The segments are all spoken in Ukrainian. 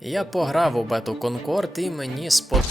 Я пограв у бету Конкорд і мені спод...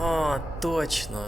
О, точно.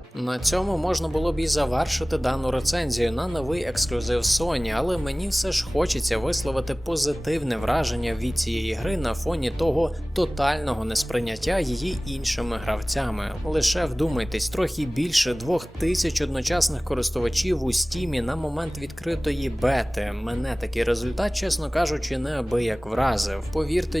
На цьому можна було б і завершити дану рецензію на новий ексклюзив Sony, але мені все ж хочеться висловити позитивне враження від цієї гри на фоні того тотального несприйняття її іншими гравцями. Лише вдумайтесь, трохи більше двох тисяч одночасних користувачів у стімі на момент відкритої бети. Мене такий результат, чесно кажучи, неабияк вразив. Повірте,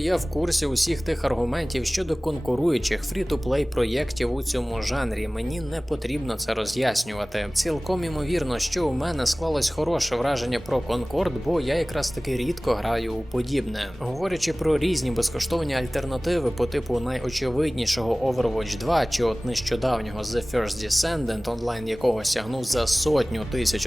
я в курсі усіх тих аргументів щодо конкуруючих фрі-то-плей проєктів у цьому жанрі. Мені не потрібно це роз'яснювати. Цілком імовірно, що у мене склалось хороше враження про Конкорд, бо я якраз таки рідко граю у подібне. Говорячи про різні безкоштовні альтернативи по типу найочевиднішого Overwatch 2 чи от нещодавнього The First Descendant, онлайн якого сягнув за сотню тисяч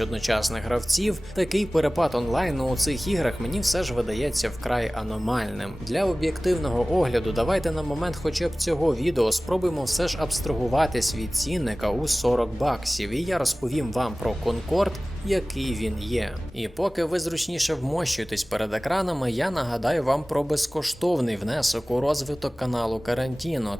одночасних гравців, такий перепад онлайну у цих іграх мені все ж видається вкрай аномальним. Для об'єктивного огляду давайте на момент хоча б цього відео спробуємо все ж абстрагуватись від цінника у 40 баксів, і я розповім вам про Конкорд, який він є. І поки ви зручніше вмощуєтесь перед екранами, я нагадаю вам про безкоштовний внесок у розвиток каналу Карантіно.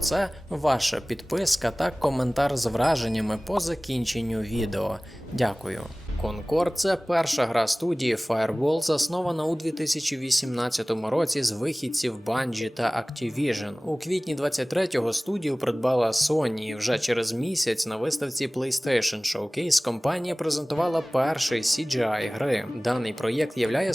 Це ваша підписка та коментар з враженнями по закінченню відео. Дякую. Конкорд це перша гра студії Firewall, заснована у 2018 році з вихідців Bungie та Activision. У квітні 23-го студію придбала Sony. і Вже через місяць на виставці PlayStation Showcase компанія презентувала перший CGI гри. Даний проєкт являє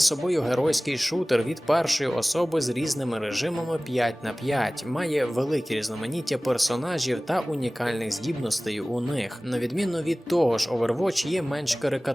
собою геройський шутер від першої особи з різними режимами 5 на 5, має велике різноманіття персонажів та унікальних здібностей у них. На відміну від того ж, Overwatch є менш карикатурним.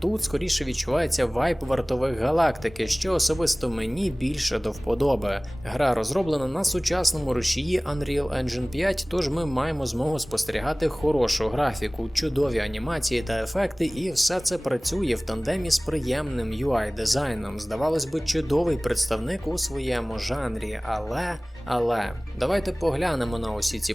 Тут скоріше відчувається вайб вартових галактики, що особисто мені більше до вподоби. Гра розроблена на сучасному рушії Unreal Engine 5, тож ми маємо змогу спостерігати хорошу графіку, чудові анімації та ефекти, і все це працює в тандемі з приємним UI дизайном. Здавалось би, чудовий представник у своєму жанрі, але. Але давайте поглянемо на усі ці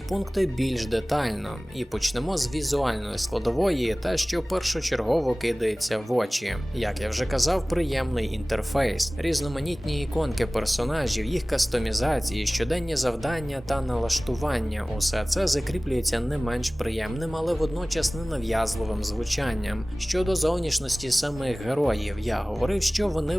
пункти більш детально і почнемо з візуальної складової, та що першочергово кидається в очі. Як я вже казав, приємний інтерфейс, різноманітні іконки персонажів, їх кастомізації, щоденні завдання та налаштування. Усе це закріплюється не менш приємним, але водночас ненав'язливим звучанням. Щодо зовнішності самих героїв, я говорив, що вони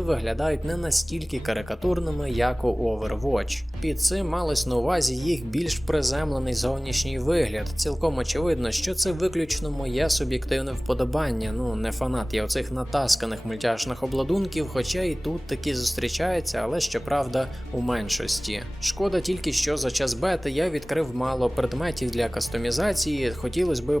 виглядають не настільки карикатурними, як у Overwatch. Під цим малось на увазі їх більш приземлений зовнішній вигляд. Цілком очевидно, що це виключно моє суб'єктивне вподобання. Ну не фанат я оцих натасканих мультяшних обладунків, хоча і тут такі зустрічаються, але щоправда у меншості. Шкода тільки, що за час бети я відкрив мало предметів для кастомізації. Хотілося би,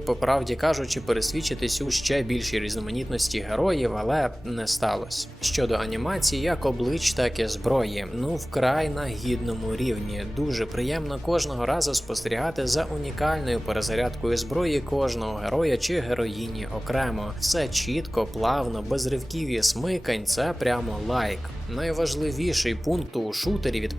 по правді кажучи, пересвідчитись у ще більшій різноманітності героїв, але не сталося. Щодо анімації, як облич, так і зброї. Ну вкрай на гідному рівні. Дуже приємно кожного разу спостерігати за унікальною перезарядкою зброї кожного героя чи героїні окремо. Все чітко, плавно, без ривків і смикань. Це прямо лайк. Найважливіший пункт у шутері від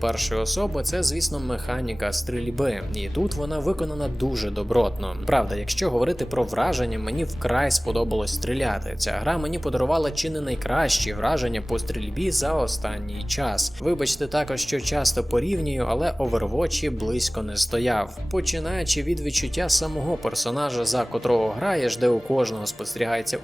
першої особи це, звісно, механіка стрільби, і тут вона виконана дуже добротно. Правда, якщо говорити про враження, мені вкрай сподобалось стріляти. Ця гра мені подарувала чи не найкращі враження по стрільбі за останній час. Вибачте також, що часто порівнюю, але Overwatch близько не стояв. Починаючи від відчуття самого персонажа, за котрого граєш, де у кожного спостерігається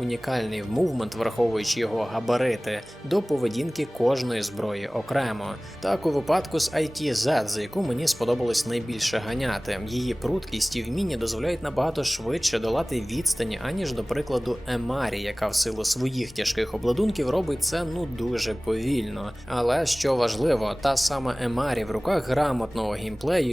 унікальний мувмент, враховуючи його габарити, до поведінки кожної зброї окремо. Так у випадку з ITZ, за яку мені сподобалось найбільше ганяти. Її прудкість і вміння дозволяють набагато швидше долати відстані, аніж, до прикладу, Емарі, яка в силу своїх тяжких обладунків робить це ну дуже повільно. Але що важливо, та сама Емарі в руках грамотного геймплею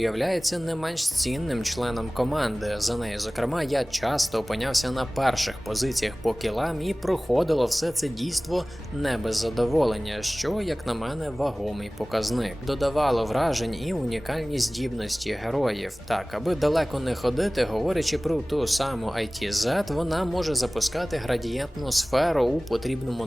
являється не менш цінним членом команди. За нею, зокрема, я часто опинявся на перших позиціях по кілам і проходило все це дійство не без задоволення, що, як на мене, вагомий показник. Додавало вражень і унікальні здібності героїв. Так, аби далеко не ходити, говорячи про ту саму ITZ, вона може запускати градієнтну сферу у потрібному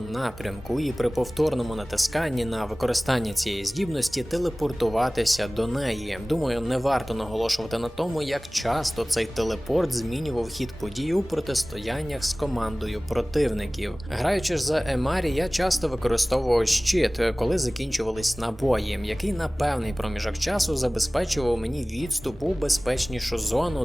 напрямку, і при повторному натисканні на використання цієї здібності телепортуватися до неї. Думаю, не варто наголошувати на тому, як часто цей телепорт змінював хід подій у протистояннях з командою противників. Граючи ж за Емарі, я часто використовував щит, апгрейд, коли закінчувались набої, який на певний проміжок часу забезпечував мені відступ у безпечнішу зону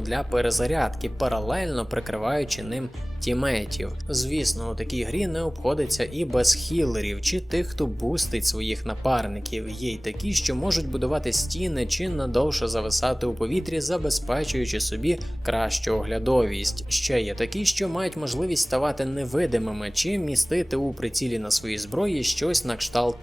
для перезарядки, паралельно прикриваючи ним тімейтів. Звісно, у такій грі не обходиться і без хілерів чи тих, хто бустить своїх напарників. Є й такі, що можуть будувати стіни чи надовше зависати у повітрі, забезпечуючи собі кращу оглядовість. Ще є такі, що мають можливість ставати невидимими чи містити у прицілі на своїй зброї щось на кшталт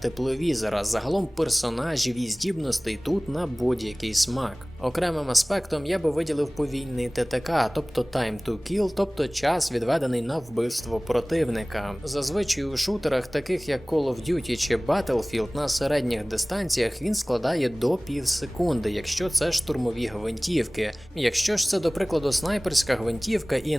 тепловізора. Загалом персонажів і здібностей тут на будь-який смак. Окремим аспектом я би виділив повільний ТТК, тобто Time to Kill, тобто час відведений на вбивство противника. Зазвичай у шутерах, таких як Call of Duty чи Battlefield, на середніх дистанціях він складає до пів секунди, якщо це штурмові гвинтівки. Якщо ж це, до прикладу, снайперська гвинтівка і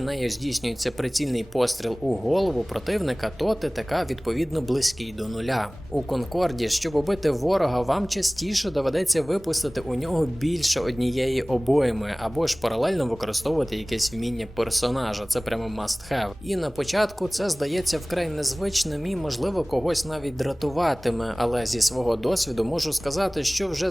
нею здійснюється прицільний постріл у голову противника, то ТТК відповідно близький до нуля. У Конкорді, щоб убити ворога, вам частіше доведеться випустити у нього більше однієї обойми, або ж паралельно використовувати якесь вміння персонажа. Це прямо must have. І на початку це здається вкрай незвичним і, можливо, когось навіть дратуватиме, але зі свого досвіду можу сказати, що вже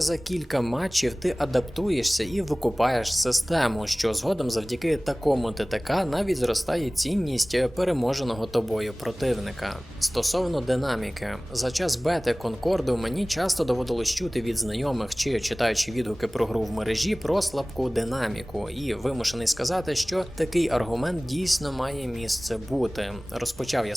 за кілька матчів ти адаптуєшся і викупаєш систему, що згодом завдяки такому ТТК навіть зростає цінність переможеного тобою противника. Стосовно динаміки, за час бети Конкорду мені часто доводилось чути від знайомих чи читаючи відгуки про гру в мережі про слабку динаміку, і вимушений сказати, що такий аргумент дійсно має місце бути. Розпочав я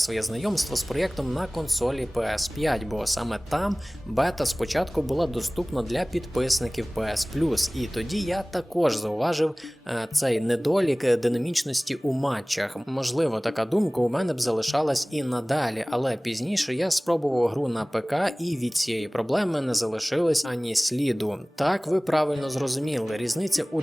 своє знайомство з проєктом на консолі PS5, бо саме там бета спочатку була доступна для підписників PS Plus, і тоді я також зауважив е, цей недолік динамічності у матчах. Можливо, така думка у мене б залишалась і надалі, але пізніше я спробував гру на ПК, і від цієї проблеми не залишилось ані сліду. Так, ви правильно зрозуміли, різниця у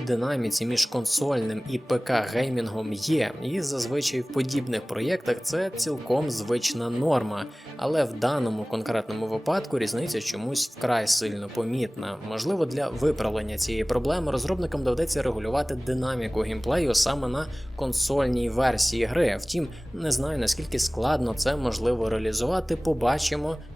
динаміці між консольним і ПК геймінгом є, і зазвичай в подібних проєктах це цілком звична норма, але в даному конкретному випадку різниця чомусь вкрай сильно помітна. Можливо, для виправлення цієї проблеми розробникам доведеться регулювати динаміку геймплею саме на консольній версії гри. Втім, не знаю наскільки складно це можливо реалізувати. Побачимо,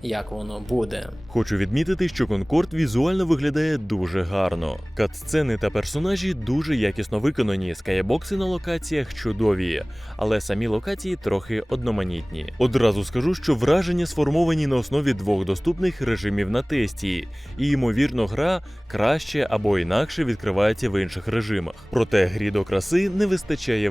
як воно буде. Хочу відмітити, що Конкорд візуально виглядає дуже гарно. Катсцени та персонажі дуже якісно виконані, скайбокси на локаціях чудові, але самі локації трохи одноманітні. Одразу скажу, що враження сформовані на основі двох доступних режимів на тесті, і ймовірно, гра краще або інакше відкривається в інших режимах. Проте грі до краси не вистачає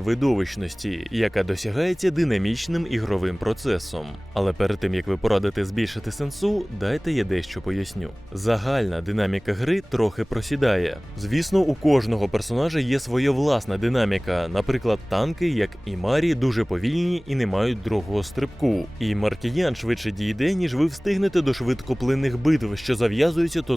видовищності, яка досягається динамічним ігровим процесом. Але перед тим як ви порадите збільшити сенсу, дайте я дещо поясню. Загальна динаміка гри трохи просідає. Звісно, у кожного персонажа є своя власна динаміка. Наприклад, танки, як і Марі, дуже повільні і не мають другого стрибку. І Мартіян швидше дійде, ніж ви встигнете до швидкоплинних битв, що зав'язуються то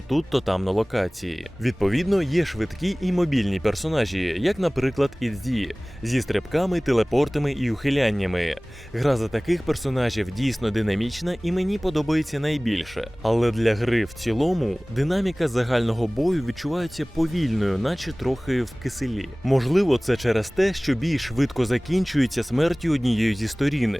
тут, то там на локації. Відповідно, є швидкі і мобільні персонажі, як, наприклад, Ідзі, зі стрибками, телепортами і ухиляннями. Гра за таких персонажів дійсно динамічна і мені подобається найбільше. Але для гри в цілому динаміка загального бою відчувається повільною, наче трохи в киселі. Можливо, це через те, що бій швидко закінчується смертю однієї зі сторін,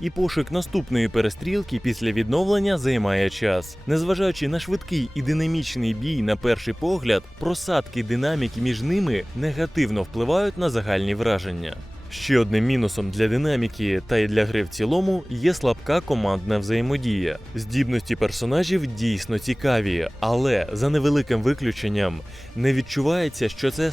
і пошук наступної перестрілки після відновлення займає час. Незважаючи на швидкий і динамічний бій на перший погляд, просадки динаміки між ними негативно впливають на загальні враження. Ще одним мінусом для динаміки та й для гри в цілому є слабка командна взаємодія. Здібності персонажів дійсно цікаві, але за невеликим виключенням не відчувається, що це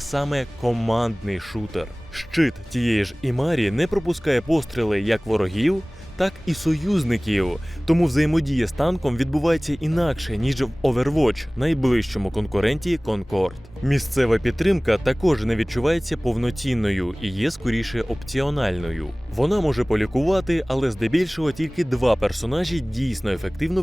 саме командний шутер. Щит тієї ж Імарі не пропускає постріли як ворогів, так і союзників, тому взаємодія з танком відбувається інакше, ніж в Overwatch, найближчому конкуренті Concord. Місцева підтримка також не відчувається повноцінною і є скоріше опціональною. Вона може полікувати, але здебільшого тільки два персонажі дійсно ефективно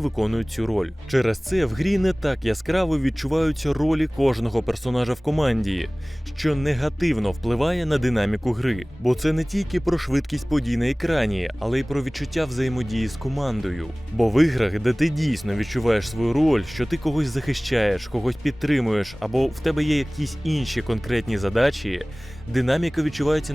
виконують цю роль. Через це в грі не так яскраво відчуваються ролі кожного персонажа в команді, що негативно впливає на динаміку гри, бо це не тільки про швидкість подій на екрані, але й про відчуття відчуття взаємодії з командою. Бо в іграх, де ти дійсно відчуваєш свою роль, що ти когось захищаєш, когось підтримуєш, або в тебе є якісь інші конкретні задачі, динаміка відчувається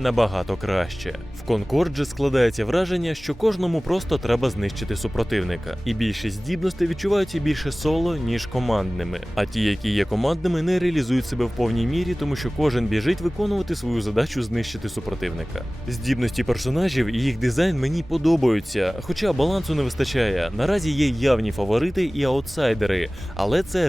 набагато краще. В же складається враження, що кожному просто треба знищити супротивника, і більшість здібностей відчуваються більше соло, ніж командними. А ті, які є командними, не реалізують себе в повній мірі, тому що кожен біжить виконувати свою задачу знищити супротивника. Здібності персонажів і їх дизайн мені подобаються, хоча балансу не вистачає. Наразі є явні фаворити і аутсайдери, але це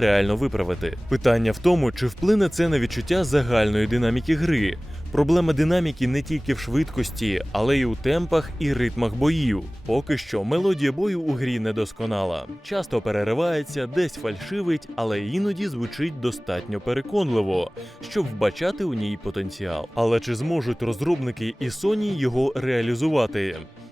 реально виправити. Питання в тому, чи вплине це на відчуття загальної динаміки гри. Проблема динаміки не тільки в швидкості, але й у темпах і ритмах боїв. Поки що мелодія бою у грі недосконала. Часто переривається, десь фальшивить, але іноді звучить достатньо переконливо, щоб вбачати у ній потенціал. Але чи зможуть розробники і Sony його реалізувати?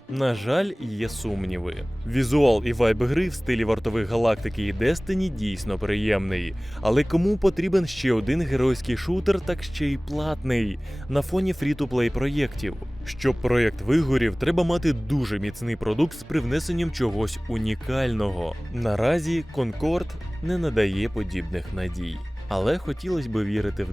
На жаль, є сумніви. Візуал і вайб гри в стилі вартових галактики і Destiny дійсно приємний. Але кому потрібен ще один геройський шутер, так ще й платний на фоні фрі-то-плей проєктів? Щоб проєкт вигорів, треба мати дуже міцний продукт з привнесенням чогось унікального. Наразі Concord не надає подібних надій, але хотілося б вірити в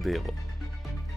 диво.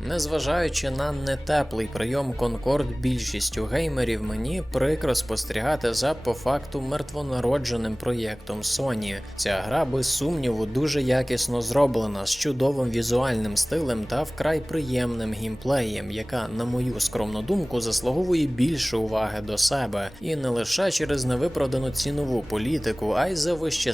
Незважаючи на нетеплий прийом Concord більшістю геймерів, мені прикро спостерігати за по факту мертвонародженим проєктом Sony. Ця гра без сумніву дуже якісно зроблена з чудовим візуальним стилем та вкрай приємним геймплеєм, яка, на мою скромну думку, заслуговує більше уваги до себе, і не лише через невиправдану цінову політику, а й за вище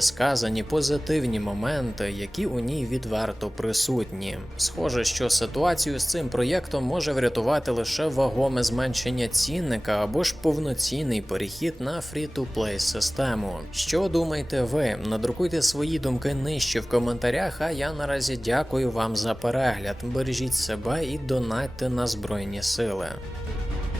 сказані позитивні моменти, які у ній відверто присутні. Схоже, що ситуацію з цим проєктом може врятувати лише вагоме зменшення цінника або ж повноцінний перехід на фрі-ту-плей систему. Що думаєте ви? Надрукуйте свої думки нижче в коментарях. А я наразі дякую вам за перегляд. Бережіть себе і донатьте на Збройні Сили.